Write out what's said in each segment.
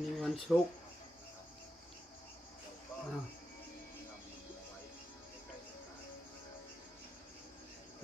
นี่วันศุกร์อ้าว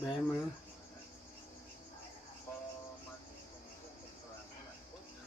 แบมือ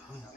อ้าว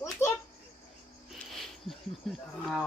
อุ้ยเจ็บอ้า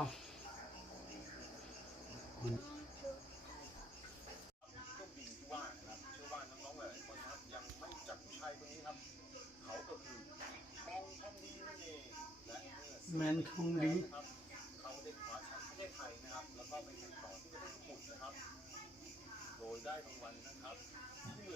แมนทองดี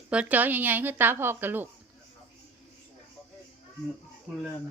เปิดจอใหญ่ๆคือตาพอกกับลูกคุณเล่น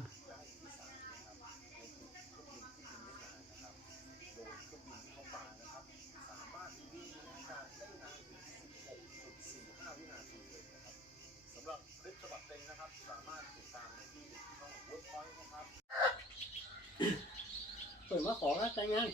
ปิดมาขอแล้วแต่งงาน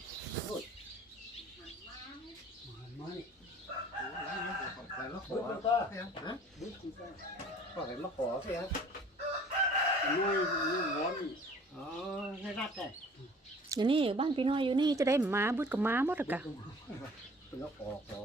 พูดมาไหมไปมาขอแล้วก็ฮะก็เห็นมาขอใช่ไหมน้อยนี่วอนอ๋อให้รับได้อยู่นี่บ้านพี่น้อยอยู่นี่จะได้หมาบุดกับหมาหมดอกะเป็นมาขอขอ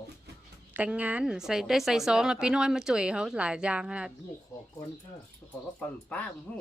แต่งงานใส่ได้ใส่ซองแล้วพี่น้อยมาจ่ยเขาหลายอย่างขนาดขอก่อนก็ขอก็ปันป้าหู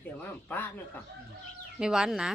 เกี่ยวว่าป้านะครับ ไม่วันนะ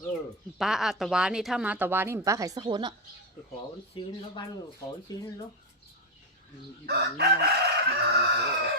เออป้าอะตะวานนี่ถ้ามาตะวานนี่ป้าไข่สะโคนอะไปขอวันซื้อแล้วบ้านขอวันซื้อแล้วอืมอีกอย่างนี้มา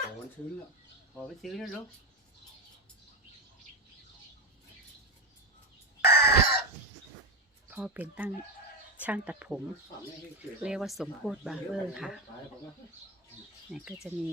ขอวันซื้อแล้วขอวันซื้อแล้วพ่อเป็นตั้งช่างตัดผม เรียกว่าสมโพธิบาร์เบอร์ค่ะเนี่ยก็จะมี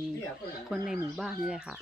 คนในหมู่บ้านนี่แหละค่ะ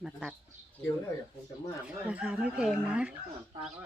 เกี่ยวว่าทำเกี่ยวกับว่าทำมาตัดเกี่ยวเลยคงจะมากราคาไม่แพงนะ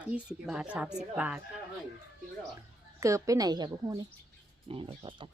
20บาท30บาท เกิบไปไหนค่ะพวกพวกนี้แหม่เดี๋ยวขอตัด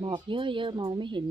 หมอกเยอะๆมองไม่เห็น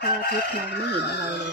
พระอาทิตย์มองไม่เห็นอะไรเลย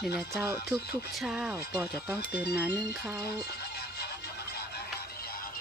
นี่นะเจ้าทุกๆเช้าปอจะต้องตื่นมานึ่งข้าว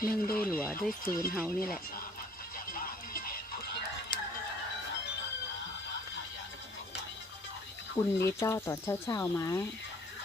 นึ่งด้วยหลัวด้วยฟืนเฮานี่แหละ คุณนี้เจ้าตอนเช้าๆมา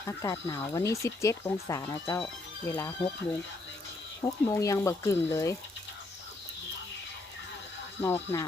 อากาศหนาววันนี้สิบเจ็ดองศานะเจ้า เวลาหกโมงหกโมงยังบกกึ่งเลยหมอกหนา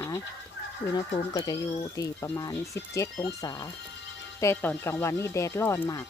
อุณหภูมิก็จะอยู่ที่ประมาณสิบเจ็ดองศา แต่ตอนกลางวันนี่แดดร้อนมาก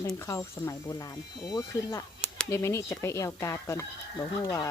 เป็นเข้าสมัยโบราณ โอ้ขึ้นละ เดี๋ยวแม่นี่จะไปแอวกาดก่อนบอกให้ว่า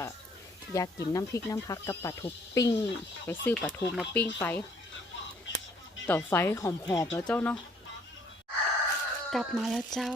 อยากกินน้ำพริกน้ำพักกับปลาทูปิ้ง ไปซื้อปลาทูมาปิ้งไฟ ต่อไฟหอมๆแล้วเจ้าเนาะกลับมาแล้วเจ้า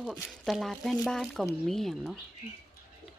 ตลาดแม่นบ้านก็มีอย่างเนาะ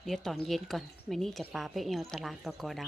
เดี๋ยวตอนเย็นก่อนแม่นี่จะปลาไปแอวตลาดปะกอด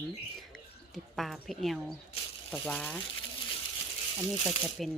ำติดปลาไปแอวตะวาอันนี้ก็จะเป็น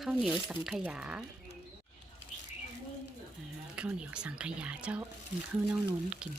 ข้าวเหนียวสังขยาอ่าข้าวเหนียวสังขยาเจ้าคือน้องนุ้นกิน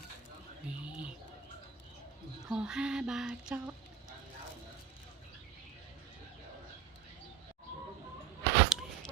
นี่ห่อห้าบาทเจ้า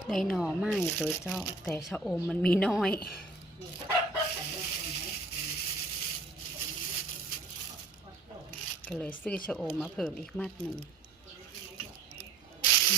ได้หน่อไม้โดยเจ้า แต่ชะอมมันมีน้อยก็เลยซื้อชะอมมาเพิ่มอีกมัดหนึ่ง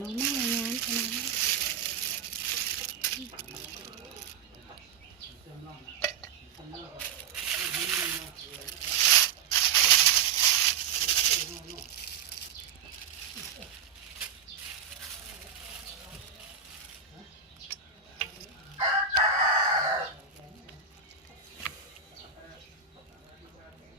น้องไม่งานขนาดนั้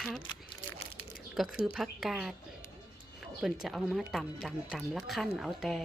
พัก ก็คือพักกาดเพิ่นจะเอามาตำตำตำละขั้นเอาแต่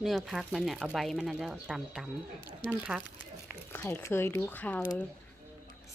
เนื้อพักมันเนี่ยเอาใบมันนะจะตำตำน้ำพักใครเคยดูข่าว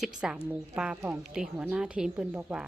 สิบสามหมูปลาผ่องตีหัวหน้าทีมเพิ่นบอกว่า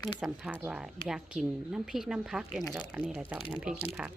ให้สัมภาษณ์ว่าอยากกินน้ำพริกน้ำพักอย่างไรเจ้าอันนี้แหละเจ้าน้ำพริกน้ำพัก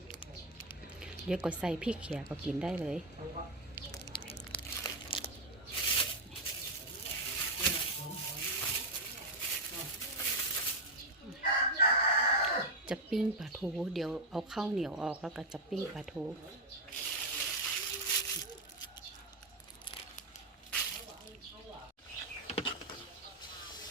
เดี๋ยวก็ใส่พริกเขียวก็กินได้เลย จะปิ้งปลาทู เดี๋ยวเอาข้าวเหนียวออกแล้วก็จะปิ้งปลาทู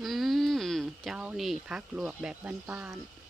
อืม เจ้านี่พักลวกแบบบ้านๆ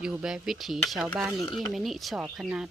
อยู่แบบวิถีชาวบ้านอย่างอี้ไม่นี่ชอบขนาด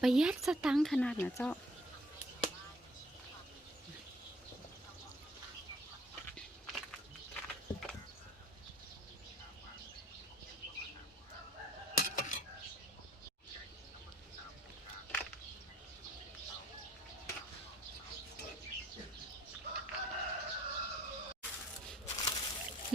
ประหยัดสตังขนาดนะเจ้า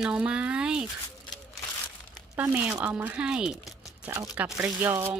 หน่อไม้ ป้าแมวเอามาให้ จะเอากลับระยอง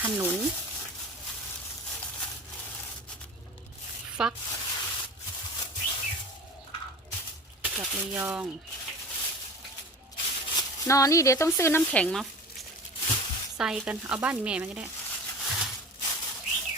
ขนุน ฟักกลับระยองนอนนี่เดี๋ยวต้องซื้อน้ำแข็งมาใส่กันเอาบ้านแม่มาก็ได้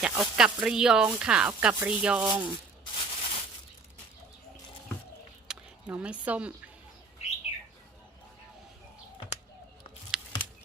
จะเอากลับระยองค่ะ เอากลับระยอง น้องไม่ส้ม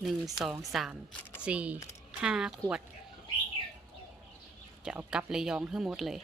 หนึ่งสองสามสี่ห้าขวด จะเอากลับระยยองทั้งหมดเลย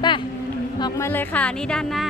ไปออกมาเลยค่ะ นี่ด้านหน้า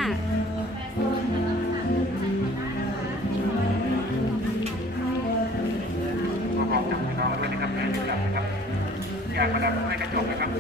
อจับน้องไว้นะครับให้จับนะครับอยากประดับให้กระจกนะครับ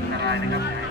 อันตรายนะครับ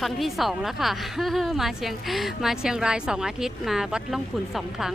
ครั้งที่สองแล้วค่ะ มาเชียงมาเชียงรายสองอาทิตย์มาวัดล่องขุนสองครั้ง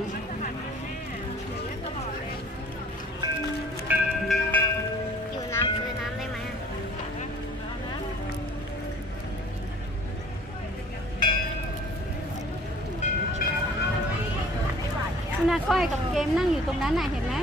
อยู่น้ำซื้อน้ำได้ไหมอะคุณอาก้อยกับเกมนั่งอยู่ตรงนั้นน่ะเห็นไหม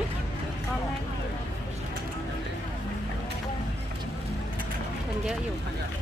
คนเยอะอยู่ค่ะ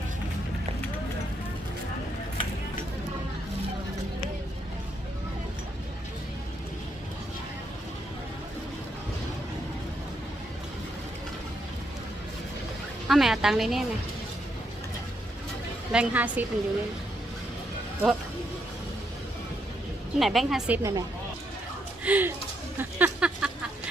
เอาแม่เอาตังค์ในนี่ไหมแบงค์ห้าสิบมันอยู่นี่เออไหนแบงค์ห้าสิบไหนแม่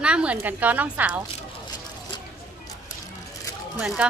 หน้าเหมือนกันก็น้องสาว เหมือนก็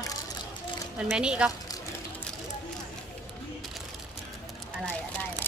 เหมือนแม่นี่ก็ อะไรอะได้อะไร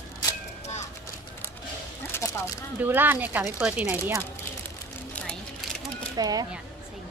กระเป๋าผ้าดูร้านเนี่ยกลับไปเปิดที่ไหนดีอะไหนร้านกาแฟเนี่ยซิง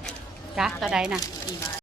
จ้ะตัวใดน่ะกี่มา